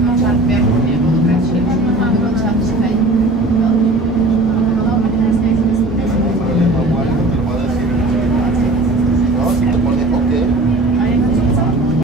然后家里面后面我们